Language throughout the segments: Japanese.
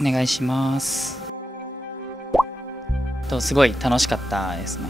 お願いします。とすごい楽しかったですね。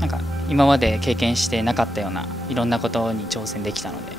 なんか今まで経験してなかったようないろんなことに挑戦できたので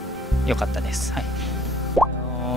良かったです。はい。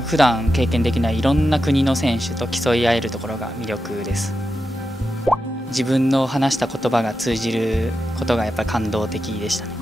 普段経験できないいろんな国の選手と競い合えるところが魅力です。自分の話した言葉が通じることがやっぱり感動的でしたね。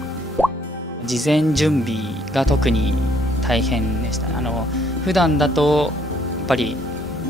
事前準備が特に大変でしたあの普段だとやっぱり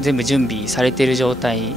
全部準備されてる状態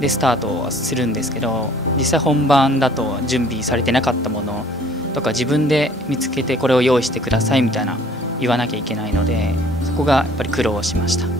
でスタートはするんですけど実際本番だと準備されてなかったものとか自分で見つけてこれを用意してくださいみたいな言わなきゃいけないのでそこがやっぱり苦労しました。や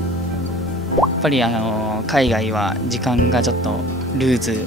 っぱりあの海外は時間がちょっとルーズ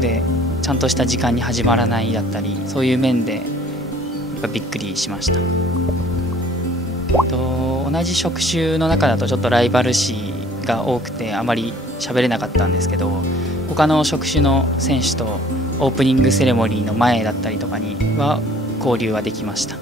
でちゃんとした時間に始まらないだったりそういう面でやっぱびっくりしました。と同じ職種の中だとちょっとライバル視が多くてあまり喋れなかったんですけど他の職種の選手とオープニングセレモニーの前だったりとかには交流はできました。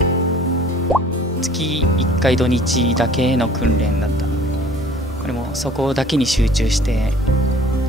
月1回土日だけの訓練だったのでこれもそこだけに集中して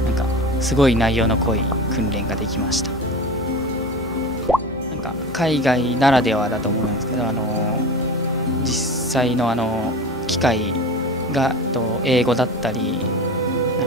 なんかすごい内容の濃い訓練ができました。なんか海外ならではだと思うんですけどあの実際のあの機械がと英語だったり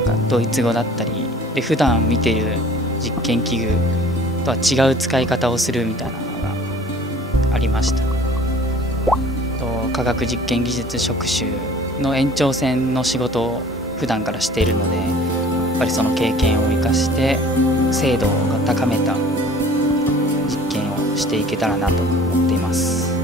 なんかドイツ語だったりで普段見てる実験器具とは違う使い方をするみたいなのがありました。と科学実験技術職種の延長線の仕事を普段からしているのでやっぱりその経験を生かして精度が高めた実験をしていけたらなと思っています。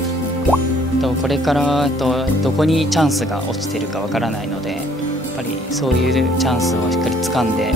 とこれからとどこにチャンスが落ちてるかわからないのでやっぱりそういうチャンスをしっかり掴んで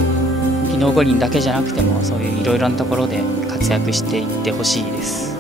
技能五輪だけじゃなくてもそういういろいろなところで活躍していってほしいです。